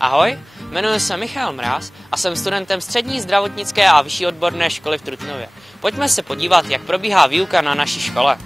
Ahoj, jmenuji se Michal Mráz a jsem studentem střední zdravotnické a vyšší odborné školy v Trutnově. Pojďme se podívat, jak probíhá výuka na naší škole.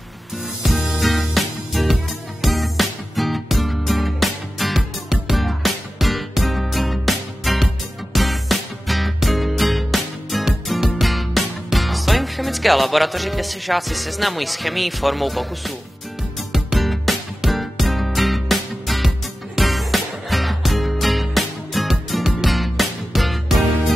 V chemické laboratoři, kde se žáci seznamují s chemií formou pokusů.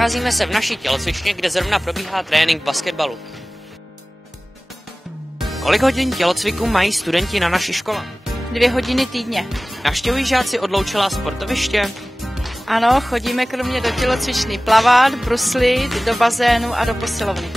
Nacházíme se v naší tělocvičně, kde zrovna probíhá trénink basketbalu. Kolik hodin tělocviku mají studenti na naší škole? Dvě hodiny týdně. Navštěvují žáci odloučilá sportoviště? Ano, chodíme kromě do tělocvičny plavat, bruslit, do bazénu a do posilovny.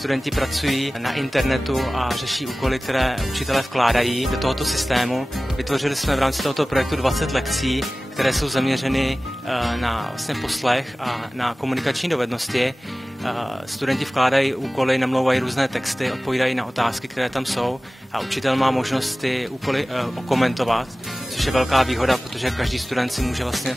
Studenti pracují na internetu a řeší úkoly, které učitelé vkládají do tohoto systému. Vytvořili jsme v rámci tohoto projektu 20 lekcí, které jsou zaměřeny eh, na vlastně poslech a na komunikační dovednosti. Eh, studenti vkládají úkoly, namlouvají různé texty, odpovídají na otázky, které tam jsou a učitel má možnost ty úkoly eh, okomentovat, což je velká výhoda, protože každý student si může vlastně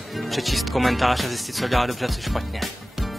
přečíst komentář a zjistit, co dělá dobře co špatně.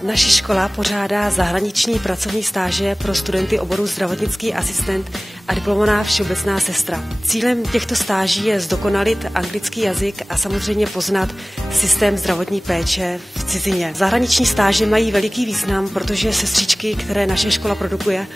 Naše škola pořádá zahraniční pracovní stáže pro studenty oboru zdravotnický asistent a diplomovaná všeobecná sestra. Cílem těchto stáží je zdokonalit anglický jazyk a samozřejmě poznat systém zdravotní péče v cizině. Zahraniční stáže mají veliký význam, protože sestřičky, které naše škola produkuje,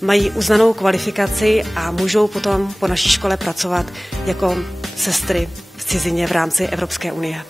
mají uznanou kvalifikaci a můžou potom po naší škole pracovat jako sestry v cizině v rámci Evropské unie.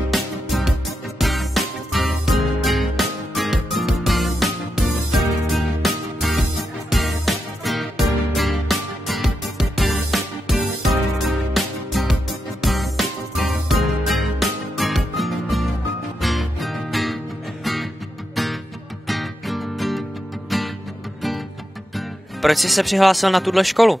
Proč jsi se přihlásil na tuhle školu?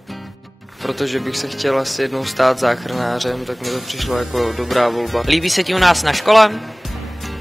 protože bych se chtěl asi jednou stát záchranářem, tak mi to přišlo jako dobrá volba. Líbí se ti u nás na škole?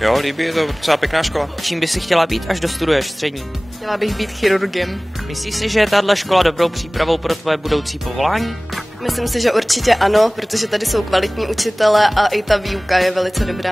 Jo, líbí, je to docela pěkná škola. Čím by si chtěla být, až dostuduješ střední? Chtěla bych být chirurgem. Myslíš si, že je tahle škola dobrou přípravou pro tvoje budoucí povolání? Myslím si, že určitě ano, protože tady jsou kvalitní učitele a i ta výuka je velice dobrá.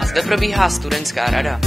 A zde probíhá studentská rada.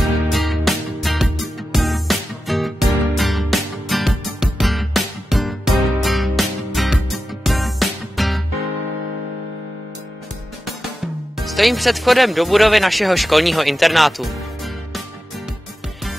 Stojím před vchodem do budovy našeho školního internátu.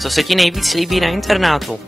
Co se ti nejvíc líbí na internátu?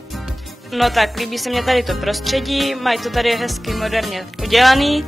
No tak, líbí se mě tady to prostředí, mají to tady hezky moderně udělaný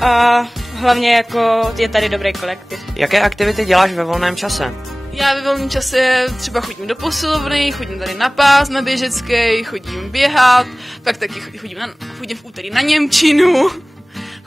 a hlavně jako je tady dobrý kolektiv. Jaké aktivity děláš ve volném čase? Já ve volném čase třeba chodím do posilovny, chodím tady na pás, na běžecký, chodím běhat, pak taky chodím, na, chodím v úterý na Němčinu,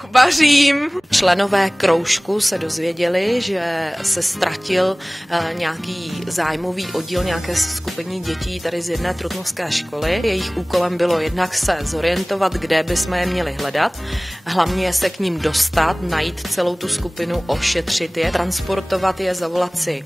vařím. Členové kroužku se dozvěděli, že se ztratil eh, nějaký zájmový oddíl nějaké skupiny dětí tady z jedné trutnovské školy. Jejich úkolem bylo jednak se zorientovat, kde bychom je měli hledat, hlavně se k ním dostat, najít celou tu skupinu, ošetřit je, transportovat je, zavolat si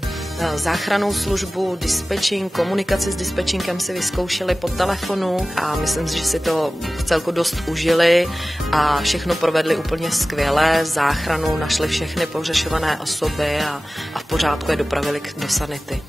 záchranou službu, dispečing, komunikaci s dispečinkem si vyzkoušeli po telefonu a myslím si, že si to celku dost užili a všechno provedli úplně skvěle. Záchranou našli všechny pohřešované osoby a, a v pořádku je dopravili do sanity.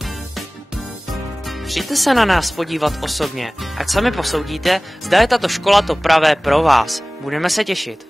Přijďte se na nás podívat osobně, ať sami posoudíte, zda je tato škola to pravé pro vás. Budeme se těšit.